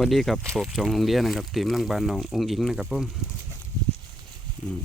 วัสดีครับผมชององเดียนะครับทีมลังบานหนององอิงนะครับผมอืม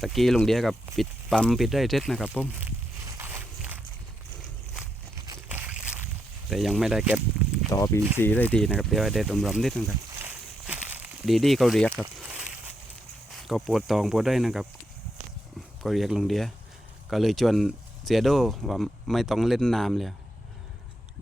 ตะกี้ลงเดียกับปิดปั๊มปิดได้เสร็จนะครับผมแต่ยังไม่ได้เก็บต่อ PVC ได้ทีนะครับเดี๋ยวได้ตมรำนิดนะครับ ดีดีเขาเรียกครับ ก็ปวดตองปวดได้นะครับ ก็เรียกลงเดียก็เลยชวนเสียโดว่าไม่ต้องเล่นน้ำเลย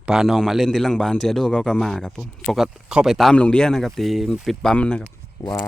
พาน้องมาเล่นที่ลังบานเสียโดเขาก็มาครับผมปกติเข้าไปตามลงเดียนะครับที่ปิดปั๊มนะครับ ว่า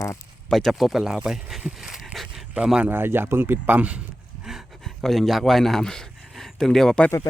ไปจับกบกันลาวไป ประมาณว่าอย่าเพิ่งปิดปั๊มก็ยังอยากว่ายน้ำถึงเดียวว่าไปไปไป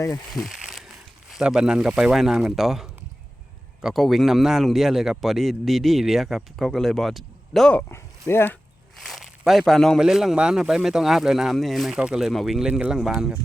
ถ้าบันนั้นก็ไปว่ายน้ำกันต่อก็ก็วิ่งนำหน้าลุงเดียเลยครับพอดีดีดีเดียครับเขาก็เลยบอกโดเดียไปป่าน้องไปเล่นล่างบ้านนะไปไม่ต้องอาบเลยน้ำนี่นะเขาก็เลยมาวิ่งเล่นกันล่างบ้านครับ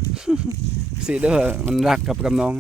สีเด้อมันรักกับกับน้อง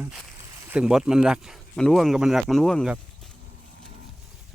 ถึงบดมันรัก มันว่วงกับมันรักมันว่วงครับ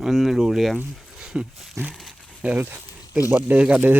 มันรูเรืองเดี๋ยวถึงบดเดือก็เดือ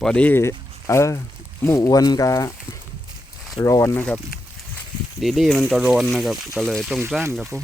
พอดี เออหมูอ้วนก็ร้อนนะครับ ดีดีมันก็ร้อนนะครับ ก็เลยต้องสั้นครับผม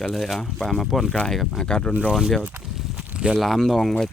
ก็เลยเอาปลามาป้อนกายครับ อากาศร้อนๆเดี๋ยวเดี๋ยวล้ามนองไว้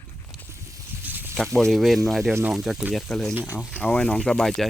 กักบริเวณไว้เดี๋ยวน้องจะเกลียดก็เลยเนี่ยเอาเอาให้น้องสบายใจ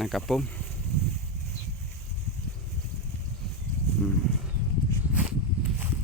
นะครับผมอืม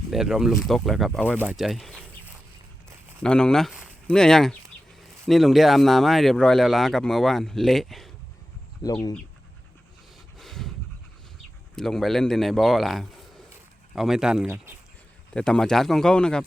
แดดร่มลมตกแล้วครับเอาไว้บายใจนอนน้องนะเหนื่อยยังนี่ลุงเดียอาบน้ำให้เรียบร้อยแล้วล้ากับเมื่อวานเละลง ลงไปเล่นที่ไหนบ่อล่ะเอาไม่ทันครับ แต่ธรรมชาติของเขานะครับ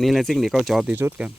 นี่แหละสิ่งที่เขาชอบที่สุดครับ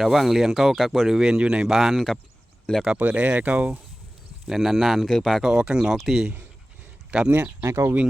ระหว่างเลี้ยงเขากักบริเวณอยู่ในบ้านกับ แล้วก็เปิดแอร์เขาและนานๆ คือพาเขาออกข้างนอกที่กับเนี้ยให้เขาวิ่ง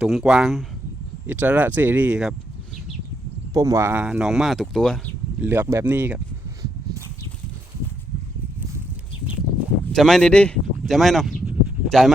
ตุงกวาง อิสระเสรีครับผมว่าหนองมาถูกตัว เหลือกแบบนี้ครับ จะไหมดีดีๆจะไหมน้องจ่ายไหม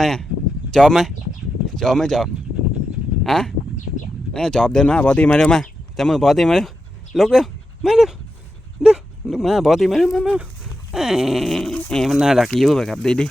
จอบไหมจอบไม่จอบฮะแม่จอบเดินมาบอตีมาเร็วมา จับมือบอตีมาเร็วลุกเร็วมาเร็วเร็วลุกมาบอตีมาเร็วมามาเอ้ยเอ้มันน่ารักอยู่แบบครับดีดี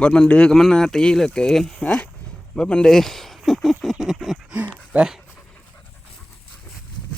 บดมันดื้อก็มันน่าตีเหลือเกินฮะบดมันดื้อไป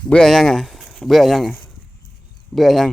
เบื่อยังอะเบื่อยังอะเบื่อยัง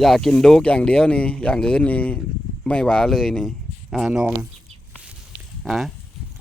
อยากกินดูกอย่างเดียวนี่ อย่างอื่นนี่ไม่หวาเลยนี่อ่านองอะฮะ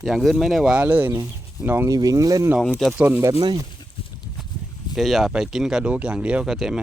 อย่างอื่นไม่ได้หวาเลยนี่น้องอีหวิงเล่นน้องจะสนแบบนี้ แกอย่าไปกินกระดูกอย่างเดียวก็ใจไหม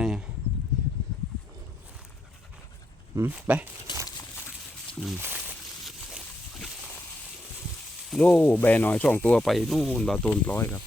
อืมไปอืมโน่แบหน่อยสองตัวไปนู่นบาตูนปล่อยครับ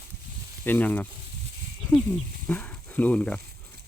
เป็นยังครับ นู่นครับ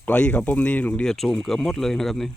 ไกลครับผมนี่ลุงเดียซูมเกือบหมดเลยนะครับนี่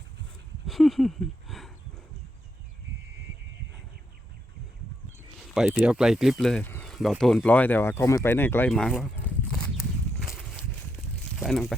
ไปเที่ยวไกลคลิปเลยดอกโทนปล่อยแต่ว่าเขาไม่ไปไหนไกลมากแล้ว น้องไป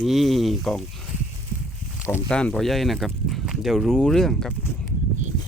นี่กล่องกล่องต้านพอใหญ่นะครับ เดี๋ยวรู้เรื่องครับ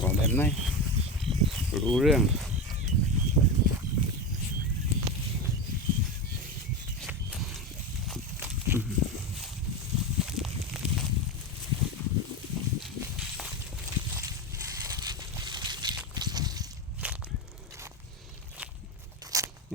กล่องแบบไหนรู้เรื่อง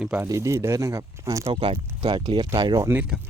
ไป่าดีดีเดินนะครับมาเข้ากลายกลายเกลียดกลายร้อนนิดครับ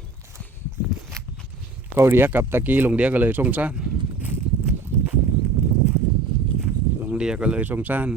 เขาเรียกกับตะกี้ลงเดียก็เลยสงสารลงเดียก็เลยสงสาร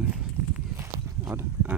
เอาอะ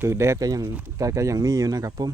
คือแดดก็ยังก็ก็ยังมีอยู่นะครับผม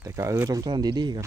แต่ก็เออสงสารดีๆครับ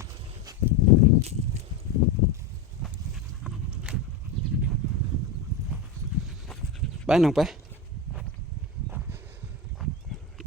ไปน้องไป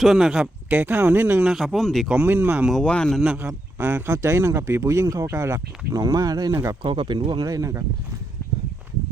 ส่วนนะครับ แก่ข้าวนิดนึงนะครับผมที่คอมเมนต์มาเมื่อวานนั้นนะครับอ่าเข้าใจนะครับปีผู้ยิ่งเขาก็หลักหนองมาเลยนะครับ เขาก็เป็นร่วงเลยนะครับ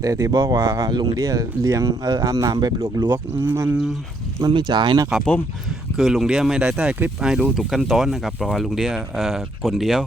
แต่ที่บอกว่าลุงเดียเลี้ยงเอออาบน้ำแบบลวกๆมันมันไม่จ่ายนะครับผมคือลุงเดียไม่ได้ใต้คลิปให้ดูถูกขั้นตอนนะครับเพราะว่าลุงเดียเอ่อคนเดียว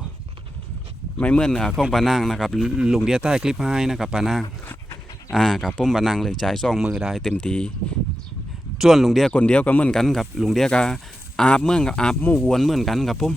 ไม่เหมือนอ่าของปานางนะครับลุงเดียใต้คลิปให้นะครับปานางอ่าครับผมปานางเลยจ่ายซองมือได้เต็มที ส่วนลุงเดียคนเดียวก็เหมือนกันครับลุงเดียก็อาบเมื่อนกับอาบมู่วนเหมือนกันครับผม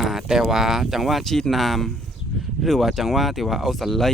อ่าแต่ว่าจังว่าชีดน้ำหรือว่าจังว่าที่ว่าเอาสันไล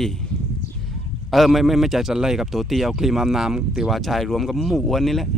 เออไม่ไม่ไม่ใจสันไลกับตัวตีเอาครีมอาบน้ำที่ว่าชายรวมกับมูอ้วนนี่แหละ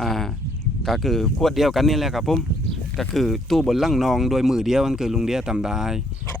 อ่าก็คือขวดเดียวกันนี่แหละครับผมก็คือตู้บนล่างนองโดยมือเดียวมันคือลุงเดียทำได้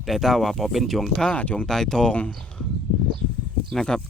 แต่ถ้าว่าพอเป็นช่วงข้าช่วงตายทองนะครับ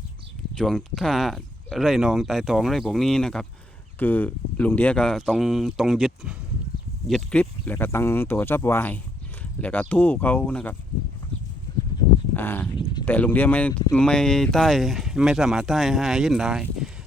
ช่วงข้า ไร่นองตายทองไร่พวกนี้นะครับ คือลุงเดียก็ต้องต้องยึดยึดคลิปแล้วก็ตั้งตัวซับไวายแล้วก็ทู่เขานะครับอ่าแต่ลุงเดียไม่ไม่ใต้ไม่สามารถใต้ให้ยินได้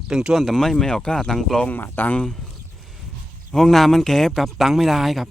ตึงช่วนแต่ไม่ไม่เอาค่าตังกลองมาตังห้องน้ำมันแคบครับตังไม่ได้ครับ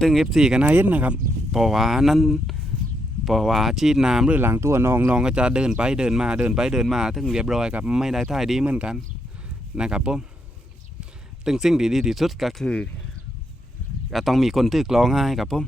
ตึงเอฟซีกันนายยินนะครับเพราะว่านั้น เพราะว่าชีดน้ำหรือหลังตัวน้องน้องก็จะเดินไปเดินมาเดินไปเดินมาถึงเรียบร้อยครับไม่ได้ท่ายดีเหมือนกันนะครับผมตึงสิ่งที่ดีที่สุดก็คือก็ต้องมีคนถือกลองให้ครับผม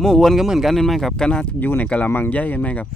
หมูอ้วนก็เหมือนกันเห็นไหมครับก็น่าอยู่ในกะละมังใหญ่เห็นไหมครับ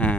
อ่า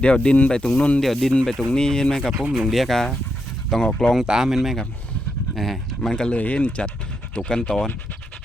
เดี๋ยวดินไปตรงนู้นเดี๋ยวดินไปตรงนี้เห็นไหมครับผมหลวงเดียก็ต้องออกกลองตามเห็นไหมครับอ่ามันก็เลยเห็นจัดถูกกันตอน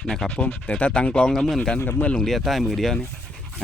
นะครับผมแต่ถ้าตั้งกลองก็เหมือนกันกับเมื่อหลวงเดียใต้มือเดียวนี่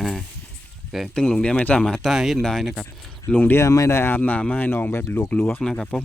อ่าแต่ตึ้งหลวงเดียไม่สามารถใต้เห็นได้นะครับหลวงเดียไม่ได้อาบน้ำให้น้องแบบลวกๆนะครับผม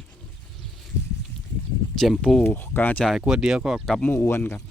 เจมพูกาจ่ายขวดเดียวก็กับมูอ้วนครับ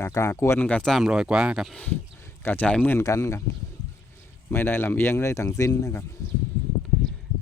ราคาขวดนึงก็สามร้อยกว่าครับกระจายเหมือนกันครับ ไม่ได้ลำเอียงได้ทั้งสิ้นนะครับ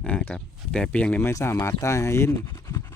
อ่าครับแต่เพียงเนี่ยไม่สามารถได้ให้ยิน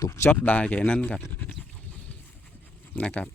ถูกช็อตได้แค่นั้นครับนะครับ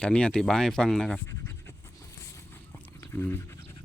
การนี้อธิบายให้ฟังนะครับ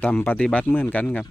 ทำปฏิบัติเหมือนกันครับ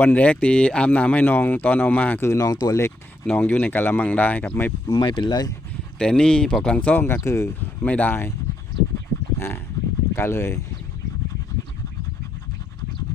วันแรกที่อาบน้ำให้น้องตอนเอามาคือน้องตัวเล็กน้องอยู่ในกะละมังได้ครับไม่ไม่เป็นไรแต่นี่พอกลางซ่องก็คือไม่ได้อ่าก็เลย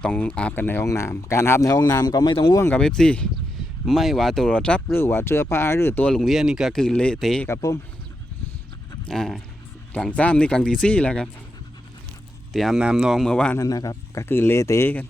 ต้องอาบกันในห้องน้ำการอาบในห้องน้ำก็ไม่ต้องห่วงกับเอฟซีไม่ว่าตัวรับหรือว่าเสื้อผ้าหรือตัวหลวงเวียนนี่ก็คือเละเทะครับผมอ่ากลางซ้ำนี่กลางตีซี่แล้วครับ ที่อาบน้ำนองเมื่อวานนั้นนะครับ ก็คือเลเทกัน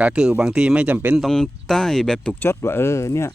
ก็คือบางทีไม่จำเป็นต้องใต้แบบถูกชดว่าเออเนี่ย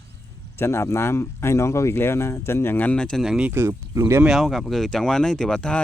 ฉันอาบน้ำให้น้องเขาอีกแล้วนะฉันอย่างนั้นนะฉันอย่างนี้คือลุงเดียไม่เอาครับคือจังหวะไหนที่ว่าใต้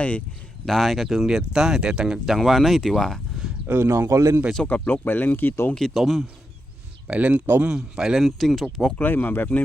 ได้ก็คือลุงเดียใต้แต่จังหวะไหนที่ว่าเออน้องก็เล่นไปซกกับลกไปเล่นขี้โตงขี้ต้มไปเล่นต้มไปเล่นจิ้งจกปกอะไรมาแบบนี้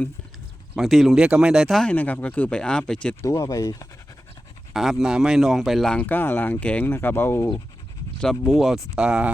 บางทีลุงเดียก็ไม่ได้ท้ายนะครับ ก็คือไปอาบไปเจ็ดตัวไป อาบน้ำให้น้องไปล้างก้าล้างแข็งนะครับเอาสบู่เอาอ่า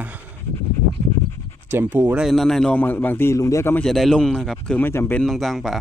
แจมพูได้นั่นให้น้องบางบางทีลุงเดียก็ไม่ใช่ได้ลงนะครับ คือไม่จำเป็นต้องสร้างป่า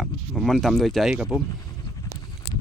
มันทำโดยใจกับผม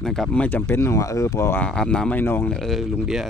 นะครับ ไม่จำเป็นว่าเออพออาบน้ำให้น้องเนี่ยเออลุงเดีย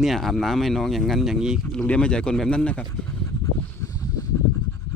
เนี่ยอาบน้ำให้น้องอย่างนั้นอย่างนี้ ลุงเดียไม่ใช่คนแบบนั้นนะครับ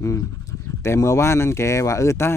อืมแต่เมื่อว่านั้นแกว่าเออใต้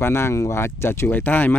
ปานังว่าจะช่วยใต้ไหม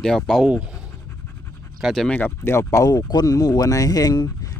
เดี๋ยวเป่า เข้าใจไหมครับ เดี๋ยวเป่าค้นหมู่วันในแห้ง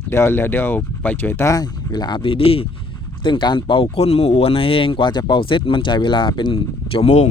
เดี๋ยวแล้วเดี๋ยวไปช่วยใต้เวลาอาบดีๆซึ่งการเป่าค้นหมูอวนให้แห้งกว่าจะเป่าเสร็จมันใช้เวลาเป็นชั่วโมง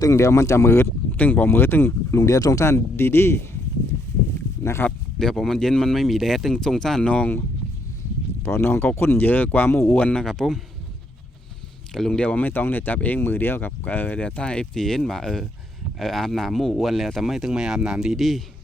ซึ่งเดี๋ยวมันจะมืดซึ่งพอมืดซึ่งลุงเดียวทรงท่านดีๆนะครับ เดี๋ยวพอมันเย็นมันไม่มีแดดซึ่งทรงท่านนองพอน้องเขาค้นเยอะกว่าหมูอวนนะครับผมก็ลุงเดียวว่าไม่ต้องเดี๋ยจับเองมือเดียวกับเออเดี๋ยวถ้าเอฟซีเห็นว่าเออเอออาบน้ำหมูอวนแล้วแต่ไม่ต้งไม่อาบน้ำดีๆ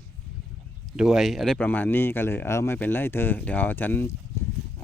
ด้วยอะไรประมาณนี้ก็เลยเออไม่เป็นไรเธอ เดี๋ยวฉัน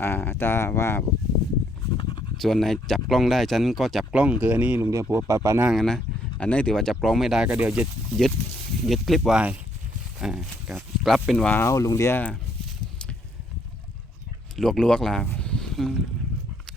อ่าถ้าว่าส่วนไหนจับกล้องได้ฉันก็จับกล้องคืออันนี้ลุงเดียวผัวปาปานั่งนะอันนี้ถือว่าจับกล้องไม่ได้ก็เดี๋ยวยึดยึดยึดคลิปไว้อ่าครับกลับเป็นว้าวลุงเดียลวกลวกแล้ว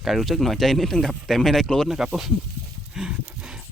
ก็รู้สึกหน่อยใจนิดนึงครับ แต่ไม่ได้โกรธนะครับผม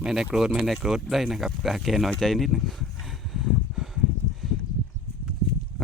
ไม่ได้โกรธไม่ได้โกรธได้นะครับแต่แกหน่อยใจนิดนึง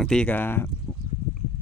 บางทีก็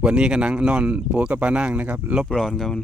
วันนี้ก็นั่งนอนผัวกับปานั่งนะครับลบร้อนกัน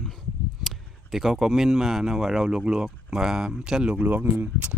ที่เขาคอมเม้นมานะว่าเราลวกๆว่าฉันลวก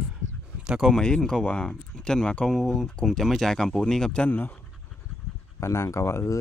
ๆถ้าเขาไม่เห็นเขาว่าฉันว่าเขาคงจะไม่จ่ายคำพูดนี้กับฉันเนาะปานางก็ว่าเออ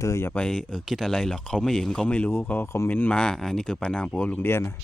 เธออย่าไปเออคิดอะไรหรอกเขาไม่เห็นเขาไม่รู้เขาคอมเมนต์มาอันนี้คือปานางผัวลุงเดียนนะ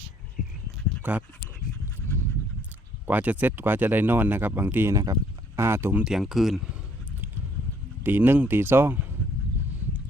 ครับ กว่าจะเสร็จกว่าจะได้นอนนะครับ บางทีนะครับอ้าตุ่มเถียงคืน ตีหนึ่งตีสอง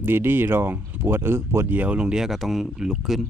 ดีดีรองปวดอึปวดเหี่ยวลงเดียก็ต้องลุกขึ้น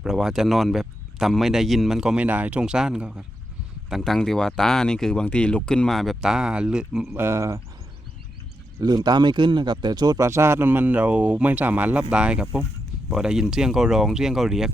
เพราะว่าจะนอนแบบทำไม่ได้ยินมันก็ไม่ได้สงสารเขาครับต่างๆที่ว่าตานี่คือบางทีลุกขึ้นมาแบบตาเลื่อลืมตาไม่ขึ้นนะครับ แต่โซดประสาทมันเราไม่สามารถรับได้ครับผมพอได้ยินเสียงเขาร้องเสียงเขาเรียก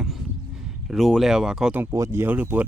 รู้แล้วว่าเขาต้องปวดเยียวหรือปวด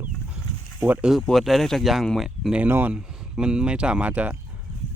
ปวดเออปวดอะไรสักอย่างแน่นอน มันไม่สามารถจะ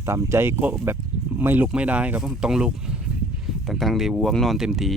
ตามใจก็แบบ ไม่ลุกไม่ได้ครับผมต้องลุกต่างๆที่ววงนอนเต็มที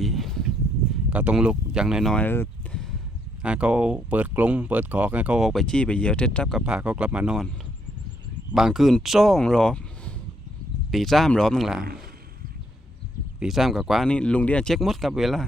ก็ต้องลุกอย่างน้อยๆเขาเปิดกรงเปิดขอกเขาออกไปชี้ไปเหยียวเท็ดทับกับพาเขากลับมานอน บางคืนซ่องรอบตีสามรอบนึงหละตีสามกับกว่านี่ลุงเดียเช็คมดกับเวลา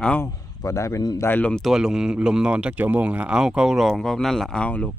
เอาพอได้เป็นได้ลมตัวลงลมนอนสักชั่วโมงละเอาเขารองเขานั่นละเอาลูก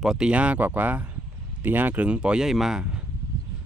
พอตีห้ากว่ากว่าตีห้าครึ่งปอใหญ่มา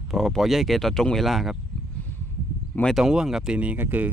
พอปอใหญ่แกจะตรงเวลาครับ ไม่ต้องว่วงครับทีนี้ก็คือ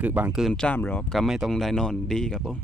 คือบางคืนสามรอบก็ไม่ต้องได้นอนดีครับผม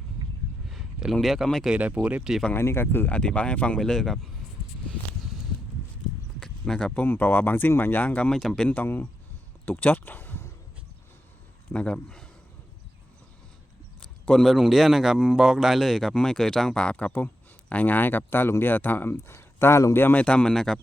แต่ลุงเดียก็ไม่เคยได้ปูได้จีฟังอันนี้ก็คืออธิบายให้ฟังไปเลยครับนะครับผมเพราะว่าบางสิ่งบางอย่างก็ไม่จำเป็นต้องถูกจดนะครับคนแบบลุงเดียนะครับบอกได้เลยครับไม่เคยสร้างภาพครับผมง่ายๆครับถ้าลุงเดียทำถ้าลุงเดียไม่ทำมันนะครับ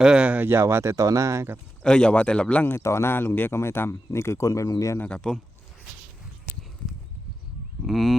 เอออย่าว่าแต่ต่อหน้าครับเอออย่าว่าแต่หลับลั่งให้ต่อหน้าลุงเดียก็ไม่ทำนี่คือคนแบบลุงเดียนะครับผม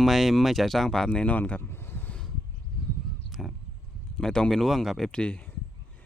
ไม่ไม่ใช่สร้างภาพแน่นอนครับ ไม่ต้องเป็นห่วงครับเอฟซี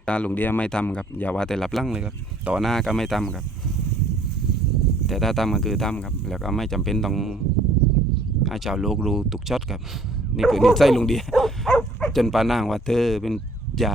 ตาลุงเดียไม่ทำครับ อย่าว่าแต่หลับลั่งเลยครับ ต่อหน้าก็ไม่ทำครับ แต่ถ้าทำก็คือทำครับ แล้วก็ไม่จำเป็นต้องให้ชาวโลกรู้ตุกช็อตครับ นี่คือนิสัยลุงเดีย จนปานางว่าเธอเป็นอย่า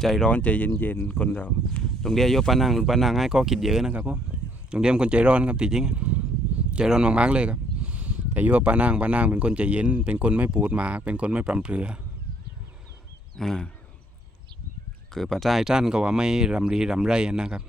ใจร้อนใจเย็นๆคนเราลุงเดียยปานางปานางให้ก็คิดเยอะนะครับผมลุงเดียเป็นคนใจร้อนครับจริงใจร้อนมากๆเลยครับ แต่ยปานางปานางเป็นคนใจเย็น เป็นคนไม่ปูดหมาก เป็นคนไม่ปรำเพรืออ่าคือภาษาอีสานก็ว่าไม่รำรีรำไรนะครับ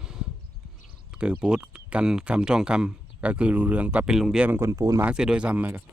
คือพูดกันคำช่องคำก็คือรู้เรื่องกลับเป็นลุงเดียเป็นคนพูดมาร์กเสียโดยซ้ำไหมครับ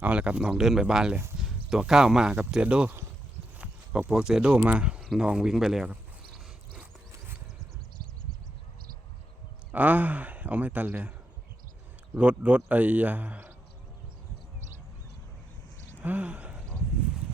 เอาละครับน้องเดินไปบ้านเลย ตัวข้าวมากับเสียโด พวกพวกเสียโดมานองวิ่งไปแล้วครับอ้าเอาไม่ตันเลยรถรถไอ้ยา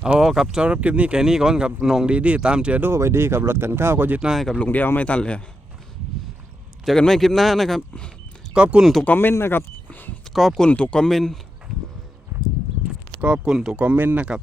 เอากับสำหรับคลิปนี้แค่นี้ก่อนกับน้องดีดีตามเสียดูไปดีกับรถกันข้าวก็ยึดหน้ากับลุงเดียวไม่ทันเลยเจอกันใหม่คลิปหน้านะครับขอบคุณทุกคอมเมนต์นะครับขอบคุณทุกคอมเมนต์ขอบคุณทุกคอมเมนต์นะครับ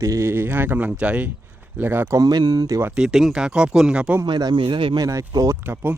ที่ให้กำลังใจ แล้วก็คอมเมนต์ที่ว่าตีติ้งก็ขอบคุณครับผมไม่ได้มีได้ไม่ได้โกรธครับผม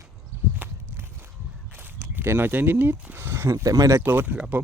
แกน้อยใจนิดๆแต่ไม่ได้โกรธครับผม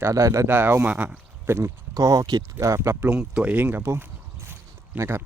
ก็ได้ได้ได้เอามาเป็นก็คิดปรับปรุงตัวเองครับผมนะครับ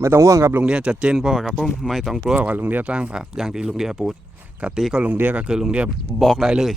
ไม่ต้องห่วงครับลุงเดียจัดเจนพ่อครับผมไม่ต้องกลัวว่าลุงเดียสร้างภาพอย่างที่ลุงเดียพูดกติก็ลุงเดียก็คือลุงเดียบอกได้เลย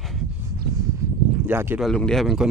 อย่าคิดว่าลุงเดียเป็นคน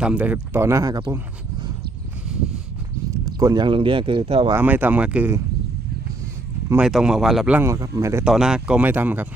ทำแต่ต่อหน้าครับผม นอย่างลุงเดียคือ ถ้าว่าไม่ทำก็คือ ไม่ต้องมาว่าหลับลังหรอกครับไม่ได้ต่อหน้าก็ไม่ทำครับ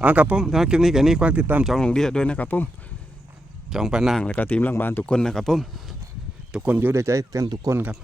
เอาครับผมถ้าคลิปนี้แค่นี้กว้างติดตามช่องลุงเดียด้วยนะครับผมจองปานางแล้วก็ทีมหลังบ้านทุกคนนะครับผมทุกคนอยู่ในใจกันทุกคนครับ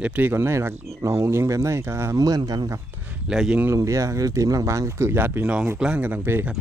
เอฟซีก่อนไหนรักน้องยิงแบบไหนก็เมื่อนกันครับ แล้วยิงลุงเดียคือทีมหลังบ้านก็คือญาติพี่น้องลูกหลานกันต่างเพครับ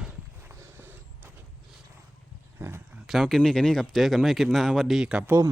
อ่าครับคลิปนี้แค่นี้ครับเจอกันไหมคลิปหน้าวัดดีกับผม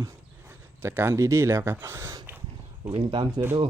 จัดการดีๆแล้วครับวิ่งตามเสือดู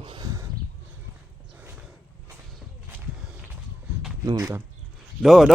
นู่นครับ โดโด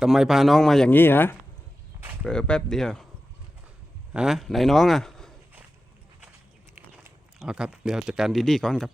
ทำไมพาน้องมาอย่างนี้ฮะเผลอแป๊บเดียวฮะไหนน้องอะเอาครับ เดี๋ยวจัดการดีๆก่อนครับ